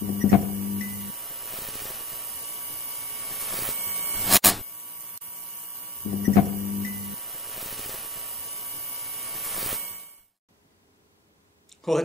What's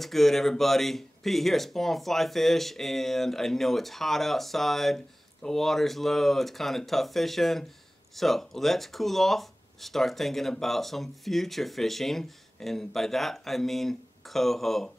good everybody? Pete here at Spawn Fly Fish and I know it's hot outside, the water's low, it's kind of tough fishing. So let's cool off, start thinking about some future fishing and by that I mean coho.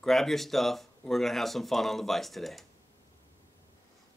Grab your stuff, we're going to have some fun on the vise today.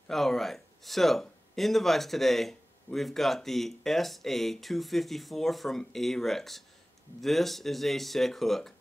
Alright, so in the vise today we've got the SA254 from Ahrex. This is a sick hook.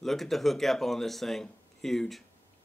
Look at the hook gap on this thing. Huge.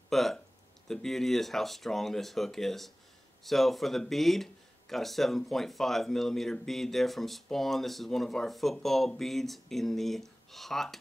But the beauty is how strong this hook is. So for the bead, got a 7.5 millimeter bead there from Spawn. This is one of our football beads in the hot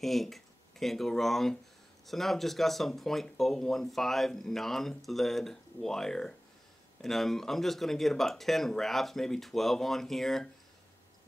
pink. Can't go wrong. So now I've just got some .015 non-lead wire. And I'm, I'm just going to get about 10 wraps, maybe 12 on here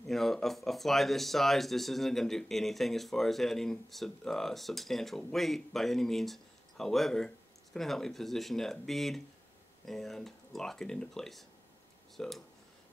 you know, a, a, fly this size, this isn't going to do anything as far as adding sub, uh, substantial weight by any means. However, it's going to help me position that bead and lock it into place. So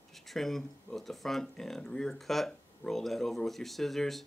just trim both the front and rear cut, roll that over with your scissors,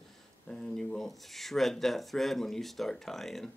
and you won't shred that thread when you start tying.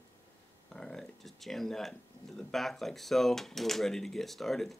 Alright, just jam that into the back like so. We're ready to get started.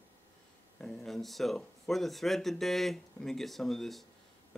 And so, for the thread today, let me get some of this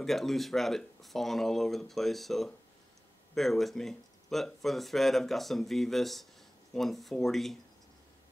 I've got loose rabbit falling all over the place, so bear with me. But for the thread, I've got some Veevus 140,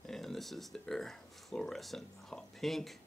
and this is their fluorescent hot pink.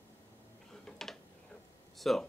So,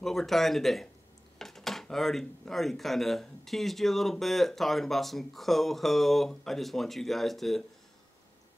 what we're tying today. I already already kind of teased you a little bit, talking about some coho. I just want you guys to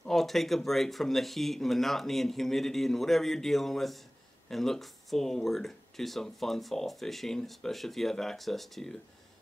all take a break from the heat and monotony and humidity and whatever you're dealing with and look forward to some fun fall fishing, especially if you have access to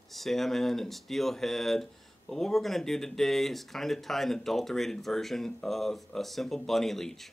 salmon and steelhead. But what we're going to do today is kind of tie an adulterated version of a simple bunny leech.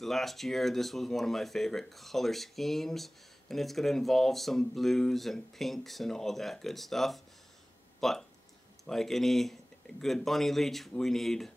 Last year this was one of my favorite color schemes and it's going to involve some blues and pinks and all that good stuff. But like any good bunny leech we need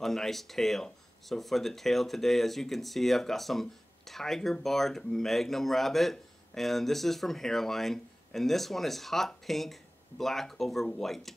a nice tail. So for the tail today as you can see I've got some Tiger Barred Magnum Rabbit, and this is from Hareline, And this one is hot pink, black over white.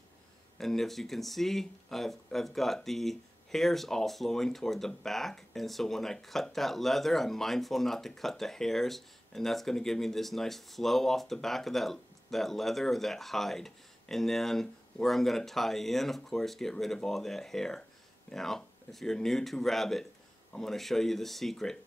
And as you can see, I've, I've got the hairs all flowing toward the back. And so when I cut that leather, I'm mindful not to cut the hairs. And that's going to give me this nice flow off the back of that, that leather or that hide. And then where I'm going to tie in, of course, get rid of all that hair. Now, if you're new to rabbit, I'm going to show you the secret.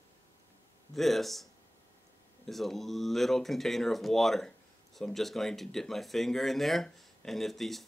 This is a little container of water. So I'm just going to dip my finger in there and if these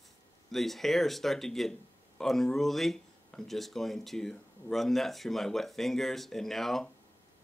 these hairs start to get unruly I'm just going to run that through my wet fingers and now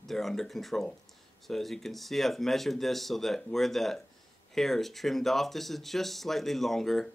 they're under control. So as you can see I've measured this so that where that hair is trimmed off this is just slightly longer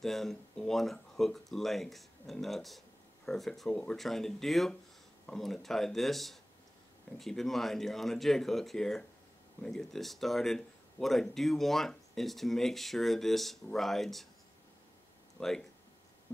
than one hook length and that's perfect for what we're trying to do. I'm going to tie this and keep in mind, you're on a jig hook here. I'm going to get this started. What I do want is to make sure this rides like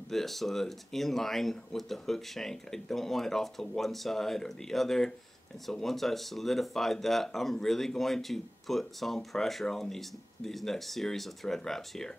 this so that it's in line with the hook shank. I don't want it off to one side or the other. And so once I've solidified that, I'm really going to put some pressure on these, these next series of thread wraps here.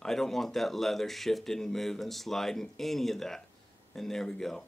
I don't want that leather shifting, moving, sliding, any of that. And there we go.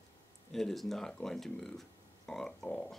It is not going to move at all.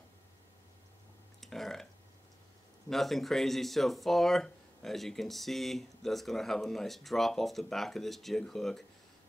Alright. Nothing crazy so far. As you can see, that's going to have a nice drop off the back of this jig hook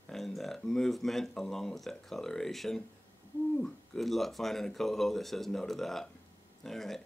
and that movement along with that coloration. Woo, good luck finding a coho that says no to that. Alright,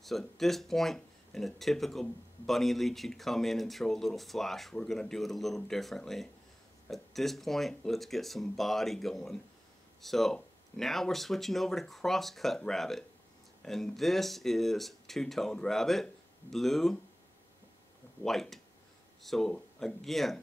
so at this point in a typical bunny leech you'd come in and throw a little flash. We're going to do it a little differently. At this point, let's get some body going. So now we're switching over to crosscut rabbit. And this is two-toned rabbit, blue, white. So again,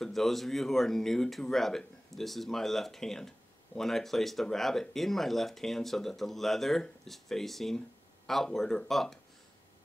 for those of you who are new to rabbit, this is my left hand. When I place the rabbit in my left hand so that the leather is facing outward or up,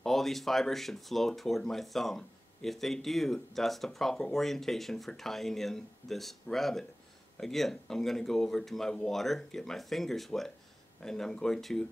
all these fibers should flow toward my thumb. If they do, that's the proper orientation for tying in this rabbit. again, I'm going to go over to my water, get my fingers wet, and I'm going to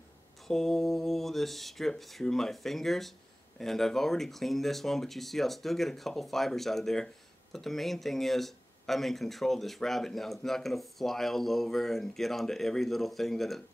pull this strip through my fingers. And I've already cleaned this one, but you see I'll still get a couple fibers out of there. But the main thing is I'm in control of this rabbit now. It's not going to fly all over and get onto every little thing that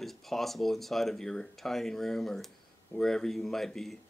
is possible inside of your tying room or wherever you might be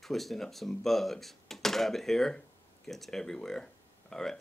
twisting up some bugs. Rabbit hair gets everywhere. Alright,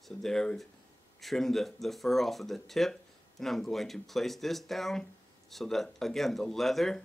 so there we've trimmed the, the fur off of the tip and I'm going to place this down so that again the leather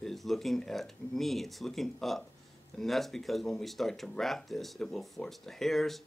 is looking at me, it's looking up and that's because when we start to wrap this it will force the hairs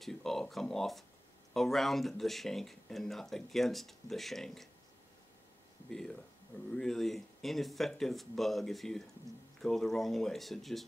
to all come off around the shank and not against the shank. Be a, a really ineffective bug if you go the wrong way. So just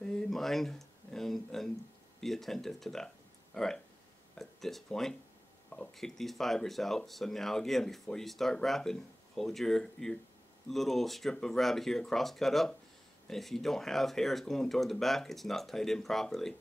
pay mind and, and be attentive to that. Alright, at this point, I'll kick these fibers out. So now again, before you start wrapping, hold your, your little strip of rabbit here cross cut up. And if you don't have hairs going toward the back, it's not tied in properly.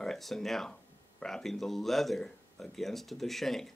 Alright, so now, wrapping the leather against the shank.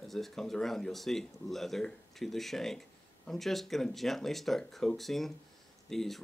As this comes around, you'll see leather to the shank. I'm just going to gently start coaxing these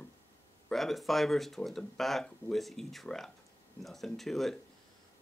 rabbit fibers toward the back with each wrap. Nothing to it.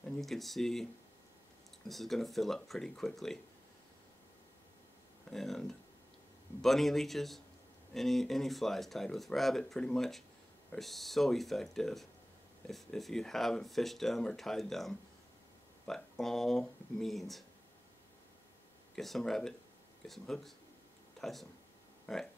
And you can see this is going to fill up pretty quickly. And bunny leeches, any, any flies tied with rabbit pretty much are so effective. If, if you haven't fished them or tied them, by all means, get some rabbit, get some hooks, tie some. Alright,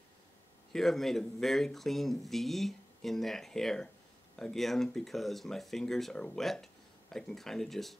here I've made a very clean V in that hair. Again, because my fingers are wet, I can kind of just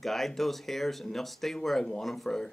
guide those hairs and they'll stay where I want them for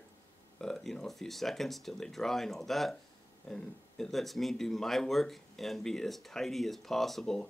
uh, you know a few seconds till they dry and all that and it lets me do my work and be as tidy as possible.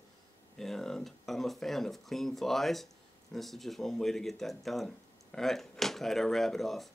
And I'm a fan of clean flies and this is just one way to get that done. Alright tied our rabbit off.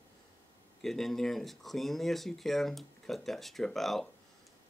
Get in there and as cleanly as you can cut that strip out.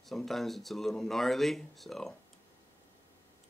Sometimes it's a little gnarly so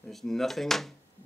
there's nothing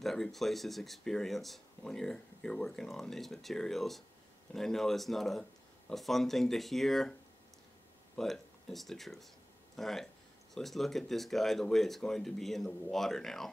that replaces experience when you're you're working on these materials. And I know it's not a, a fun thing to hear but it's the truth alright so let's look at this guy the way it's going to be in the water now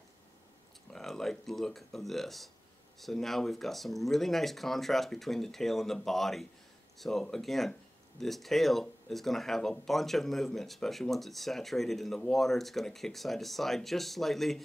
I like the look of this. So now we've got some really nice contrast between the tail and the body. So again, this tail is going to have a bunch of movement, especially once it's saturated in the water. It's going to kick side to side just slightly.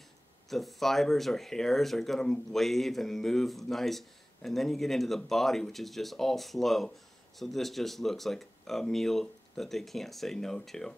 The fibers or hairs are going to wave and move nice. And then you get into the body, which is just all flow. So this just looks like a meal that they can't say no to.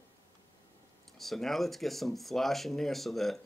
So now let's get some flash in there so that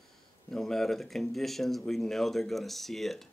no matter the conditions, we know they're going to see it.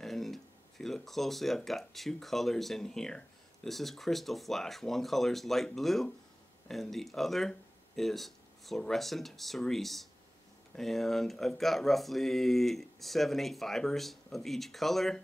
And if you look closely, I've got two colors in here. This is Krystal Flash. One color is light blue, and the other is fluorescent cerise. And I've got roughly seven, eight fibers of each color.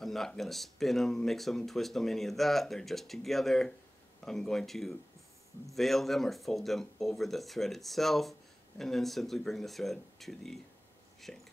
I'm not going to spin them, mix them, twist them, any of that. They're just together. I'm going to veil them or fold them over the thread itself and then simply bring the thread to the shank.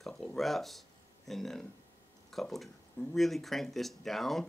A couple wraps and then a couple to really crank this down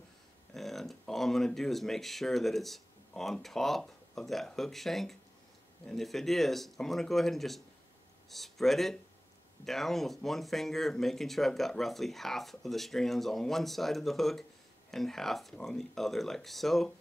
and all I'm going to do is make sure that it's on top of that hook shank and if it is I'm going to go ahead and just spread it down with one finger making sure I've got roughly half of the strands on one side of the hook and half on the other like so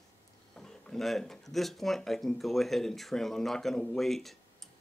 and at this point I can go ahead and trim. I'm not going to wait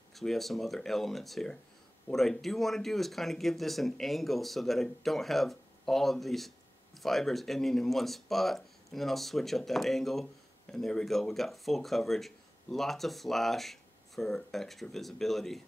because we have some other elements here. What I do want to do is kind of give this an angle so that I don't have all of these fibers ending in one spot and then I'll switch up that angle. And there we go. We got full coverage. Lots of flash for extra visibility.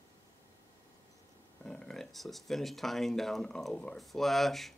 Alright so let's finish tying down all of our flash.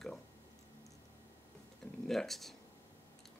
Go. And next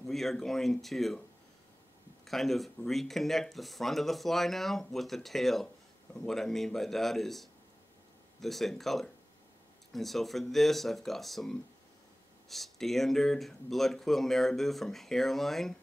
we are going to kind of reconnect the front of the fly now with the tail and what I mean by that is the same color. And so for this, I've got some standard blood quill marabou from Hareline.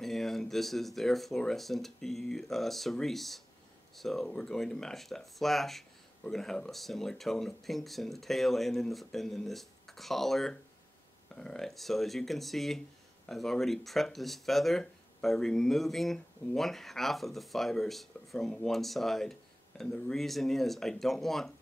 And this is their fluorescent uh, cerise. So we're going to match that flash. We're going to have a similar tone of pinks in the tail and in, the, and in this collar. Alright, so as you can see, I've already prepped this feather by removing one half of the fibers from one side. And the reason is I don't want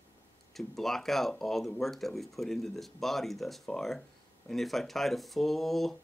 to block out all the work that we've put into this body thus far. And if I tied a full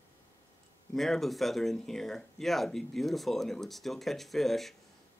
marabou feather in here, yeah, it'd be beautiful and it would still catch fish,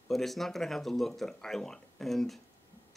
but it's not going to have the look that I want. And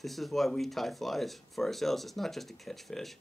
this is why we tie flies for ourselves. It's not just to catch fish.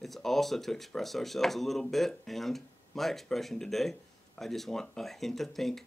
It's also to express ourselves a little bit, and my expression today, I just want a hint of pink,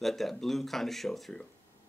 let that blue kind of show through.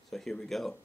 So here we go.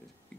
Just be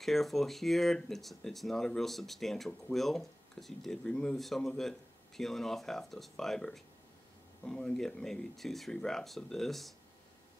careful here, it's, it's not a real substantial quill, because you did remove some of it, peeling off half those fibers. I'm going to get maybe two, three wraps of this,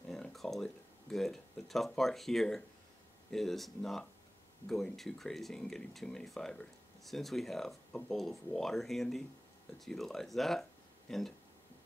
and call it good. The tough part here is not going too crazy and getting too many fibers since we have a bowl of water handy, let's utilize that and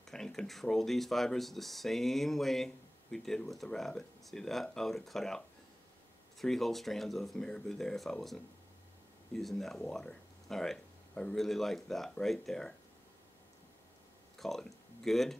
kind of control these fibers the same way we did with the rabbit. See that? I would have cut out three whole strands of marabou there if I wasn't using that water. Alright, I really like that right there. Call it good.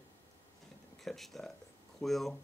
Catch that quill.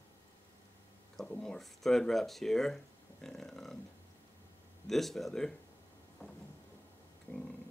A couple more thread wraps here. And this feather can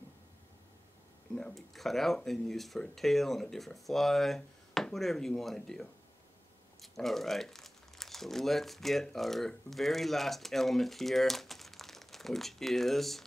now be cut out and used for a tail and a different fly, whatever you want to do. Alright, so let's get our very last element here, which is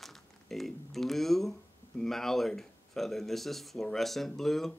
a blue mallard feather. This is fluorescent blue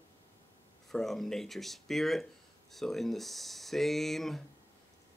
from Nature's Spirit. So in the same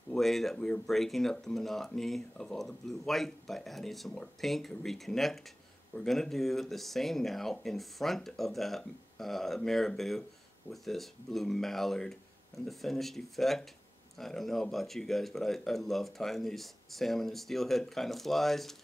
way that we are breaking up the monotony of all the blue-white by adding some more pink, reconnect, we're going to do the same now in front of that uh, marabou with this blue mallard. And the finished effect, I don't know about you guys, but I, I love tying these salmon and steelhead kind of flies.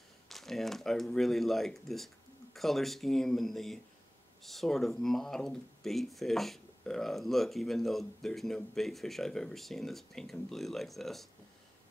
And I really like this color scheme and the sort of mottled bait fish uh, look, even though there's no bait fish I've ever seen that's pink and blue like this. I'm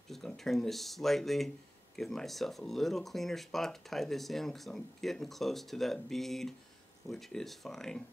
just going to turn this slightly give myself a little cleaner spot to tie this in because I'm getting close to that bead, which is fine.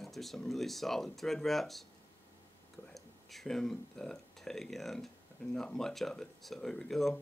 After some really solid thread wraps, go ahead and trim that tag end. And not much of it. So here we go.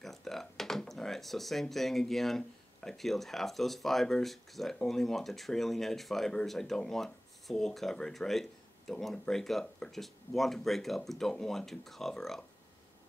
Got that. Alright, so same thing again. I peeled half those fibers because I only want the trailing edge fibers. I don't want full coverage, right? Don't want to break up, but just want to break up. We don't want to cover up.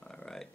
All right,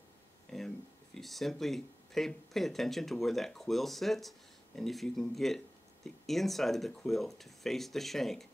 and if you simply pay, pay attention to where that quill sits, and if you can get the inside of the quill to face the shank,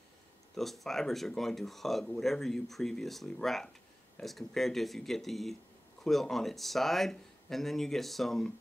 those fibers are going to hug whatever you previously wrapped, as compared to if you get the quill on its side, and then you get some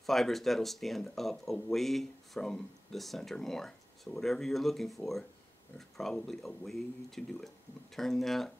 fibers that'll stand up away from the center more. So whatever you're looking for, there's probably a way to do it. Turn that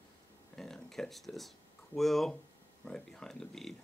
and catch this quill right behind the bead.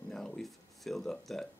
And now we've filled up that,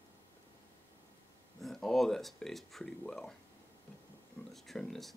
that all that space pretty well. And let's trim this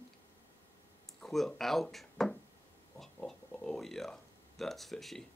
quill out. Oh, oh, oh yeah, that's fishy.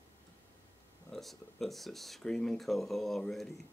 That's, that's a screaming coho already.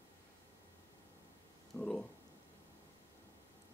A little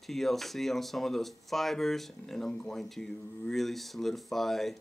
TLC on some of those fibers and then I'm going to really solidify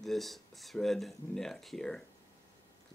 this thread neck here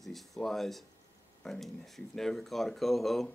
these flies, I mean, if you've never caught a coho,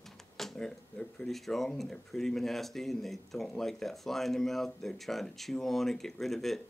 they're, they're pretty strong, they're pretty nasty, and they don't like that fly in their mouth. They're trying to chew on it, get rid of it.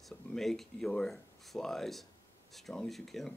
So make your flies as strong as you can.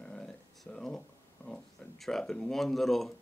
Alright, so oh, I'm trapping one little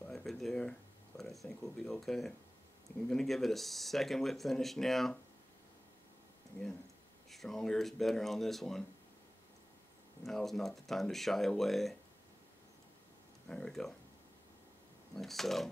fiber there, but I think we'll be okay. I'm going to give it a second whip finish now. Again, stronger is better on this one. Now is not the time to shy away. There we go. Like so.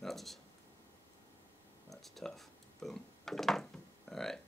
That's, that's tough. Boom. Alright,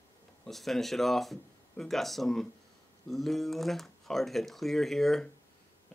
let's finish it off. We've got some loon hardhead clear here.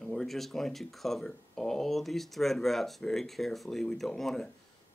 And we're just going to cover all these thread wraps very carefully. We don't want to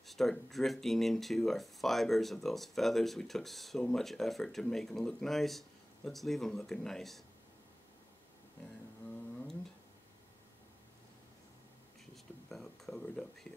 start drifting into our fibers of those feathers. We took so much effort to make them look nice. Let's leave them looking nice. covered up here.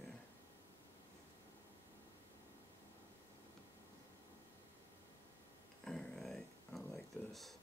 Alright, I like this.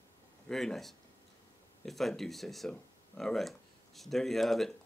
Very nice, if I do say so. Alright, so there you have it.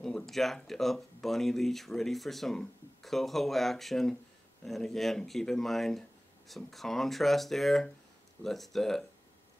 Little jacked up bunny leech ready for some coho action. And again, keep in mind some contrast there. Let's that,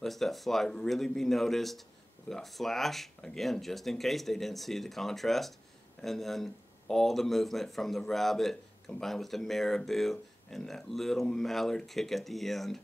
let's that fly really be noticed. We've got flash, again, just in case they didn't see the contrast. And then all the movement from the rabbit combined with the marabou and that little mallard kick at the end.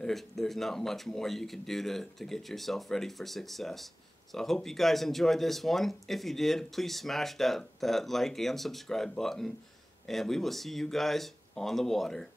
There's, there's not much more you could do to, to get yourself ready for success. So I hope you guys enjoyed this one. If you did, please smash that, that like and subscribe button. And we will see you guys on the water.